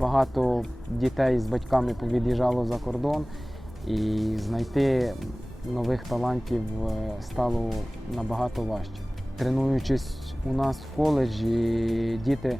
Багато дітей з батьками повід'їжджало за кордон, і знайти нових талантів е, стало набагато важче. Тренуючись у нас в коледжі, діти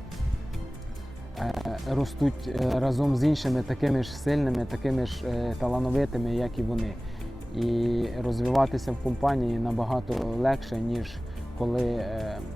е, ростуть е, разом з іншими такими ж сильними, такими ж талановитими, як і вони. І розвиватися в компанії набагато легше, ніж коли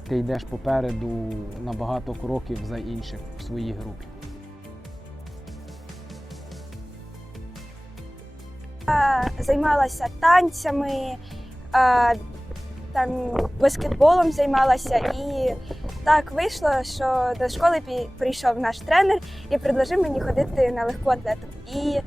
ти йдеш попереду на багато кроків за інших в своїй групі. Займалася танцями, там баскетболом займалася. І так вийшло, що до школи прийшов наш тренер і предложив мені ходити на легку атлетику. І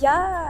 я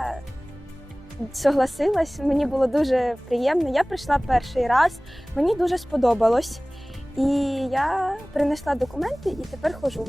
согласилась, мені було дуже приємно. Я прийшла перший раз, мені дуже сподобалось. І я принесла документи і тепер ходжу.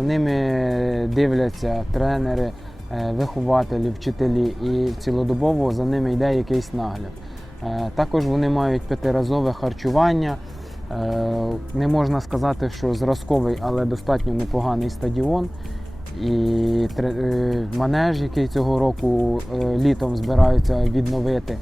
Ними дивляться тренери, е, вихователі, вчителі, і цілодобово за ними йде якийсь нагляд. Е, Також вони мають п'ятиразове харчування. Е, Не можна сказати, що зразковий, але достатньо непоганий стадіон. І манеж, який цього року літом збираються відновити,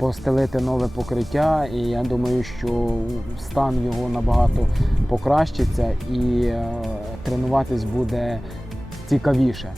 постелити нове покриття. І я думаю, що стан його набагато покращиться і е, тренуватись буде цікавіше.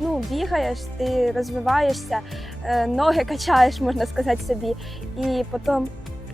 ну, бігаєш, ти розвиваєшся, е, ноги качаєш, можна сказати собі, і потім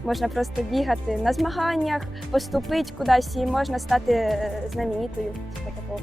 можна просто бігати на змаганнях, поступити кудись і можна стати е, знаменитою. Типу такого.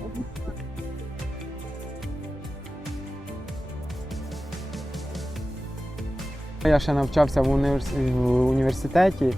Я ще навчався в універс- в університеті.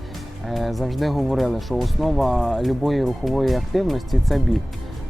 е, Завжди говорили, що основа любої рухової активності це біг.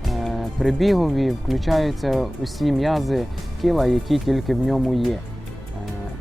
Е, При бігові включаються усі м'язи тіла, які тільки в ньому є, Е,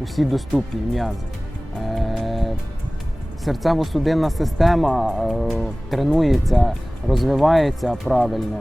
усі доступні м'язи. Серцево-судинна система тренується, розвивається правильно.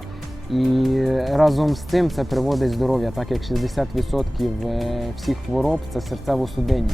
І разом з цим це приводить здоров'я, так як 60% е, всіх хвороб це серцево-судинні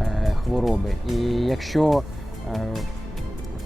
е, хвороби. І якщо е,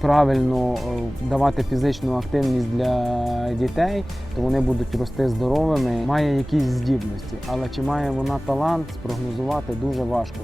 правильно давати фізичну активність для дітей, то вони будуть рости здоровими, має якісь здібності. Але чи має вона талант, спрогнозувати дуже важко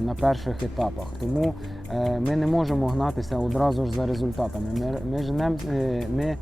на перших етапах. Тому ми не можемо гнатися одразу ж за результатами. Ми, ми, женем, ми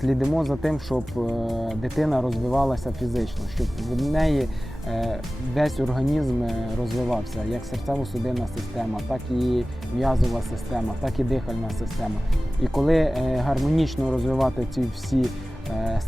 слідимо за тим, щоб е, дитина розвивалася фізично, щоб в неї е, весь організм е, розвивався, як серцево-судинна система, так і м'язова система, так і дихальна система. І коли гармонічно розвивати ці всі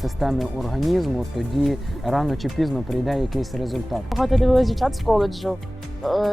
системи організму, тоді рано чи пізно прийде якийсь результат. Багато дивилась дівчат з коледжу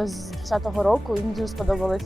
з 10-го року, мені дуже сподобалось.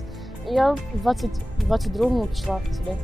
Я в 20, 22-му пішла сюди.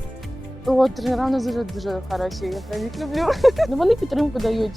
О, тренера нас дуже дуже хороші, я прям їх люблю. ну вони підтримку дають.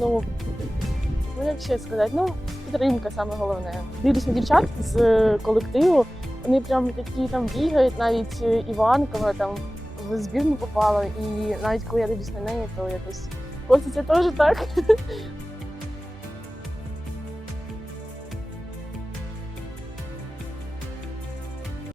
Ну, ну як ще сказати, ну підтримка саме головне. Дивлюсь на дівчат з е, колективу, вони прям такі там бігають, навіть е, Іванка вона там в збірну попала. І навіть коли я дивлюсь на неї, то якось хочеться теж так.